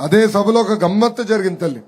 అదే సభలో ఒక గమ్మత్తు జరిగింది తల్లి.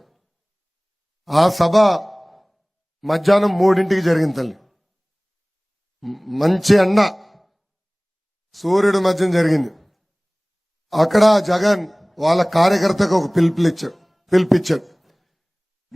ఆ సభ మధ్యాహ్నం మూడింటికి జరిగింది తల్లి. మంచి అన్న సూర్యుడు మధ్యం జరిగింది. అక్కడ జగన్ వాళ్ళ కార్యకర్తకు ఒక పిలుపులిచ్చాడు పిలిపించాడు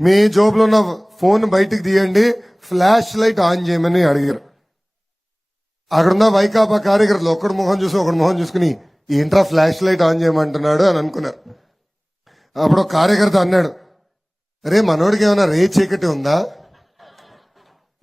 మీ జోబులో ఉన్న ఫోన్ బయటికి తీయండి ఫ్లాష్ లైట్ ఆన్ చేయమని అడిగారు. అక్కడున్న వైకాపా కార్యకర్తలు ఒకడు మొహం చూసి ఒకడు మొహం చూసుకుని ఏంట్రా ఫ్లాష్ లైట్ ఆన్ చేయమంటున్నాడు? అని అనుకున్నారు. అప్పుడు కార్యకర్త అన్నాడు రే మనోడికి ఏమైనా రే చీకటి ఉందా?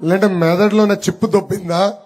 లేదంటే మెదడులో ఉన్న చిప్పు దొప్పిందా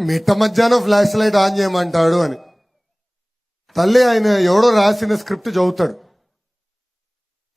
మిట్ట మధ్యాహ్నం ఫ్లాష్ లైట్ ఆన్ చేయమంటాడు అని. తల్లి ఆయన ఎవడో రాసిన స్క్రిప్ట్ చదువుతాడు.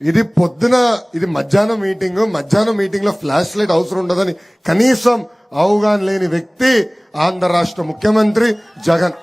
ఇది పొద్దున ఇది మధ్యాహ్నం మీటింగ్ మధ్యాహ్నం మీటింగ్లో ఫ్లాష్ లైట్ అవసరం ఉండదని కనీసం అవగాహన లేని వ్యక్తి ఆంధ్ర రాష్ట్ర ముఖ్యమంత్రి జగన్.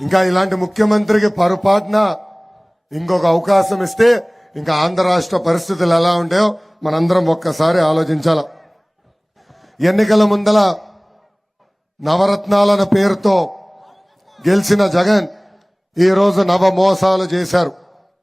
ఇంకా ఇలాంటి ముఖ్యమంత్రికి పొరపాటున ఇంకొక అవకాశం ఇస్తే ఇంకా ఆంధ్ర రాష్ట్ర పరిస్థితులు ఎలా ఉంటాయో మనందరం ఒక్కసారి ఆలోచించాల. ఎన్నికల ముందల నవరత్నాలన్న పేరుతో గెలిచిన జగన్ ఈ రోజు నవ మోసాలు చేశారు.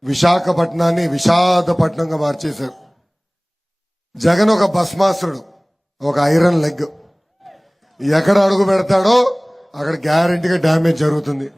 విశాఖపట్నాన్ని విషాదపట్నంగా మార్చేశారు. జగన్ ఒక భస్మాసుడు ఒక ఐరన్ లెగ్. ఎక్కడ అడుగు పెడతాడో అక్కడ గ్యారంటీగా డ్యామేజ్ జరుగుతుంది.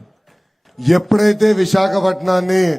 ఎప్పుడైతే విశాఖపట్నాన్ని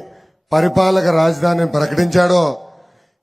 పరిపాలక రాజధానిని ప్రకటించాడో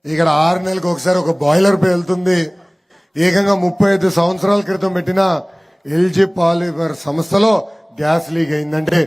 ఇక్కడ ఆరు నెలలకు ఒకసారి ఒక బాయిలర్ పేలుతుంది. ఏకంగా ముప్పై ఐదు సంవత్సరాల క్రితం పెట్టిన ఎల్జీ పాలిమర్ సంస్థలో గ్యాస్ లీక్ అయిందంటే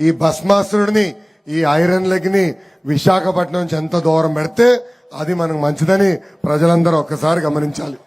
ఈ భస్మాసురుడిని ఈ ఐరన్ లెగ్ని విశాఖపట్నం నుంచి ఎంత దూరం పెడితే అది మనకు మంచిదని ప్రజలందరూ ఒక్కసారి గమనించాలి.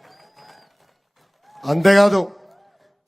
అంతేకాదు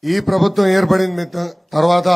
ఈ ప్రభుత్వం ఏర్పడిన తర్వాత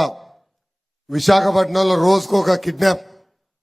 విశాఖపట్నంలో రోజుకొక కిడ్నాప్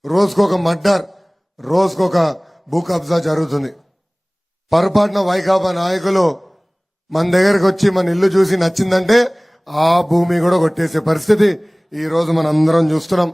రోజుకొక మర్డర్ రోజుకొక భూ కబ్జా జరుగుతుంది. పొరపాటున వైకాపా నాయకులు మన దగ్గరకు వచ్చి మన ఇల్లు చూసి నచ్చిందంటే ఆ భూమి కూడా కొట్టేసే పరిస్థితి ఈ రోజు మనం అందరం చూస్తున్నాం.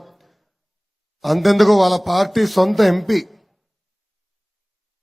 అంతెందుకు వాళ్ళ పార్టీ సొంత ఎంపీ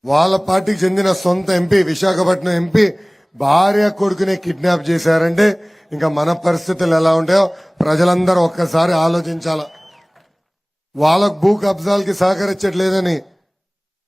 వాళ్ళ పార్టీకి చెందిన సొంత ఎంపీ విశాఖపట్నం ఎంపీ భార్య కొడుకునే కిడ్నాప్ చేశారంటే ఇంకా మన పరిస్థితులు ఎలా ఉంటాయో ప్రజలందరూ ఒక్కసారి ఆలోచించాలా. వాళ్ళకు భూ కబ్జాలకి సహకరించట్లేదని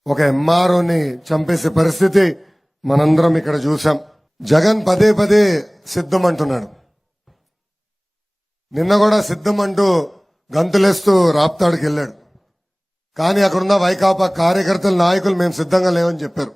ఒక ఎంఆర్ఓని చంపేసే పరిస్థితి మనందరం ఇక్కడ చూసాం జగన్ పదే పదే సిద్ధం అంటున్నాడు నిన్న కూడా సిద్ధం అంటూ గంతులేస్తూ రాప్తాడుకి వెళ్ళాడు. కానీ అక్కడున్న వైకాపా కార్యకర్తల నాయకులు మేము సిద్ధంగా లేవని చెప్పారు.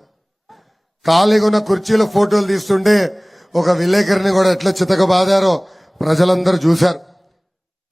ఖాళీగా ఉన్న కుర్చీల ఫోటోలు తీస్తుంటే ఒక విలేకరిని కూడా ఎట్లా చితకబాదారో ప్రజలందరూ చూశారు.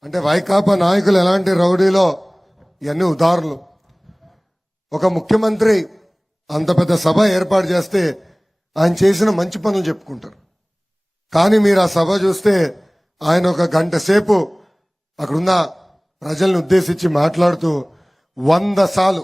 అంటే వైకాపా నాయకులు ఎలాంటి రౌడీలో ఇవన్నీ ఉదాహరణలు. ఒక ముఖ్యమంత్రి అంత పెద్ద సభ ఏర్పాటు చేస్తే ఆయన చేసిన మంచి పనులు చెప్పుకుంటారు. కానీ మీరు ఆ సభ చూస్తే ఆయన ఒక గంట సేపు అక్కడున్న ప్రజల్ని ఉద్దేశించి మాట్లాడుతూ వంద సార్లు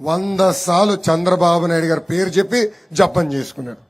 వంద సార్లు చంద్రబాబు నాయుడు గారి పేరు చెప్పి జపం చేసుకున్నాడు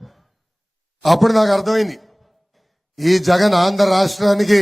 అప్పుడు నాకు అర్థమైంది. ఈ జగన్ ఆంధ్ర రాష్ట్రానికి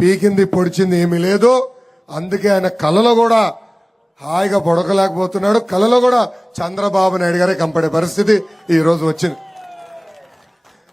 పీకింది పొడిచింది ఏమీ లేదు. అందుకే ఆయన కళలో కూడా హాయిగా పొడకలేకపోతున్నాడు. కళలో కూడా చంద్రబాబు నాయుడు గారే కంపడే పరిస్థితి ఈ రోజు వచ్చింది.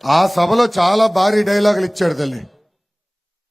ఆ సభలో చాలా భారీ డైలాగులు ఇచ్చాడు తల్లి.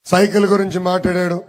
సైకిల్ గురించి మాట్లాడాడు.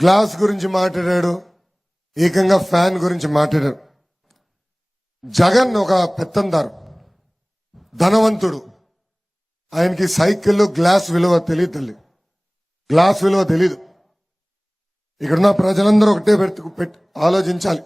గ్లాస్ గురించి మాట్లాడాడు. ఏకంగా ఫ్యాన్ గురించి మాట్లాడాడు. జగన్ ఒక పెత్తందారు. ధనవంతుడు. ఆయనకి సైకిల్ గ్లాస్ విలువ తెలియదు తల్లి. గ్లాస్ విలువ తెలీదు. ఇక్కడున్న ప్రజలందరూ ఒకటే పెట్టు పెట్టి ఆలోచించాలి.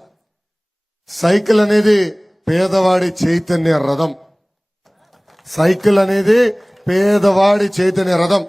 సైకిల్ అనేది పేదవాడి చైతన్య రథం. సైకిల్ అనేది పేదవాడి చైతన్య రథం.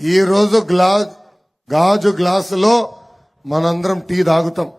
ఈరోజు గ్లా గాజు గ్లాసులో మనందరం టీ తాగుతాం.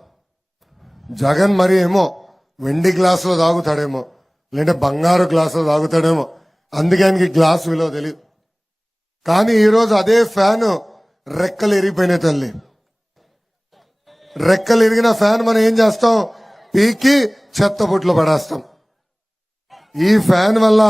జగన్ మరి ఏమో వెండి గ్లాసులో తాగుతాడేమో లేదంటే బంగారు గ్లాసులో తాగుతాడేమో. అందుకే ఆయనకి గ్లాస్ విలువ తెలియదు కానీ ఈరోజు అదే ఫ్యాన్ రెక్కలు ఎరిగిపోయినాయి తల్లి. రెక్కలు ఎరిగిన ఫ్యాన్ మనం ఏం చేస్తాం? పీకి చెత్త బుట్లో పడేస్తాం. ఈ ఫ్యాన్ వల్ల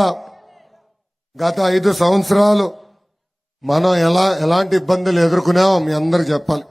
గత ఐదు సంవత్సరాలు మనం ఎలా ఎలాంటి ఇబ్బందులు ఎదుర్కొన్నామో మీ అందరికి చెప్పాలి.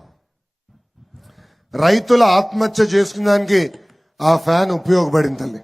రైతుల ఆత్మహత్య చేసుకున్నానికి ఆ ఫ్యాన్ ఉపయోగపడింది తల్లి.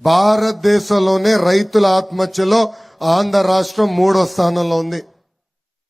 భారతదేశంలోనే రైతుల ఆత్మహత్యలో ఆంధ్ర రాష్ట్రం మూడో స్థానంలో ఉంది.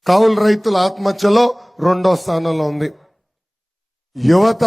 కౌలు రైతుల ఆత్మహత్యలో రెండో స్థానంలో ఉంది. యువత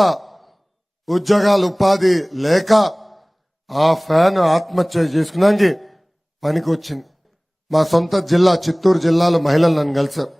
ఉద్యోగాలు ఉపాధి లేక ఆ ఫ్యాన్ ఆత్మహత్య చేసుకున్నానికి పనికి వచ్చింది. మా సొంత జిల్లా చిత్తూరు జిల్లాలో మహిళలు నన్ను కలిశారు.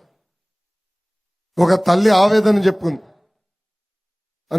ఒక తల్లి ఆవేదన చెప్పుకుంది.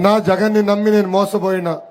నా జగన్ని నమ్మి నేను మోసపోయినా.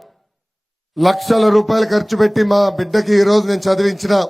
లక్షల రూపాయలు ఖర్చు పెట్టి మా బిడ్డకి ఈరోజు నేను చదివించిన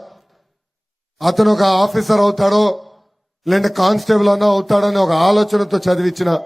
అతను ఒక ఆఫీసర్ అవుతాడో లేదంటే కానిస్టేబుల్ అన్నా అవుతాడని ఒక ఆలోచనతో చదివించిన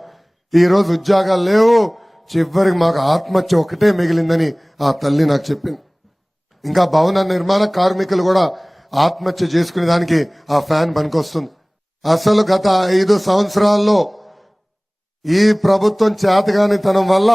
ఈరోజు ఉద్యోగాలు లేవు. చివరికి మాకు ఆత్మహత్య ఒకటే మిగిలిందని ఆ తల్లి నాకు చెప్పింది. ఇంకా భవన నిర్మాణ కార్మికులు కూడా ఆత్మహత్య చేసుకునే దానికి ఆ ఫ్యాన్ పనికొస్తుంది. అసలు గత ఐదు సంవత్సరాల్లో ఈ ప్రభుత్వం చేతగానితనం వల్ల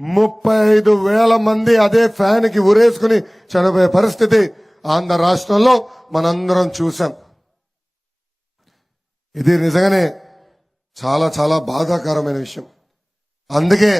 ముప్పై ఐదు వేల మంది అదే ఫ్యాన్కి ఉరేసుకుని చనిపోయే పరిస్థితి ఆంధ్ర రాష్ట్రంలో మనందరం చూసాం ఇది నిజంగానే చాలా చాలా బాధాకరమైన విషయం. అందుకే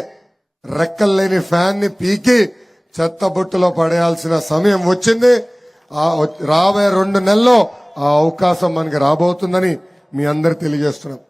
రెక్కలు లేని ఫ్యాన్ని పీకి చెత్త బొట్టులో పడేయాల్సిన సమయం వచ్చింది. ఆ రాబోయే రెండు నెలల్లో ఆ అవకాశం మనకి రాబోతుందని మీ అందరు తెలియజేస్తున్నాం.